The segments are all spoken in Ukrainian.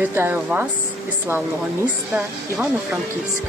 Вітаю вас із славного міста Івано-Франківська.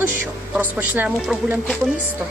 Ну що, розпочнемо прогулянку по місту?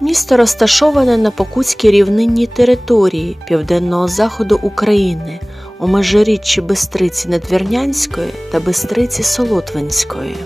Місто розташоване на Покутській рівнинній території південного заходу України у межиріччі Бистриці Надвірнянської та Бистриці Солотвинської.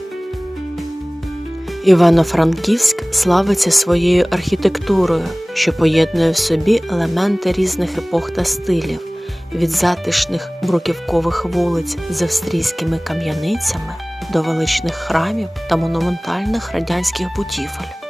Івано-Франківськ славиться своєю архітектурою, що поєднує в собі елементи різних епох та стилів, від затишних бруківкових вулиць з австрійськими кам'яницями до величних храмів та монументальних радянських будівель.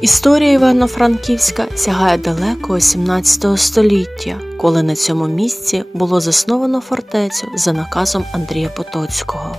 Історія Івано-Франківська сягає далекого 17 століття, коли на цьому місці було засновано фортецю за наказом Андрія Потоцького.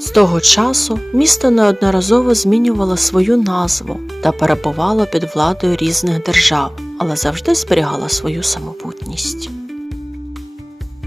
З того часу місто неодноразово змінювало свою назву та перебувало під владою різних держав, але завжди зберігало свою самобутність.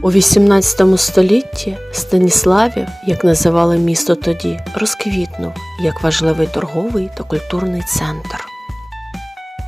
У XVIII столітті Станіславів, як називали місто тоді, розквітнув як важливий торговий та культурний центр.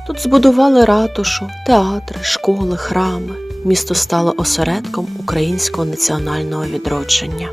Тут збудували ратушу, театри, школи, храми. Місто стало осередком українського національного відродження.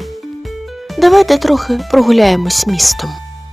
Давайте трохи прогуляємось містом.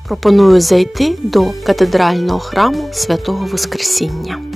Пропоную зайти до катедрального храму Святого Воскресіння.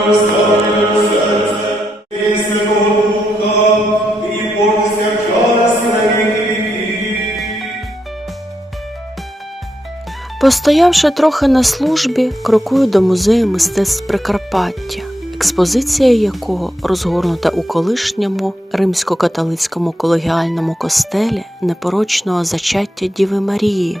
Постоявши трохи на службі, крокую до музею мистецтв Прикарпаття, експозиція якого розгорнута у колишньому римсько-католицькому колегіальному костелі непорочного зачаття Діви Марії,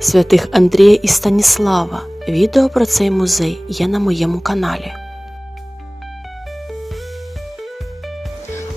святих Андрія і Станіслава. Відео про цей музей є на моєму каналі.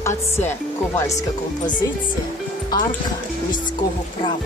А це ковальська композиція арка міського права.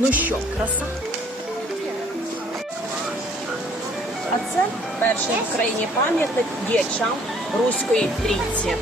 Ну що, краса? А це перший в Україні пам'ятник діячам Руської трійці.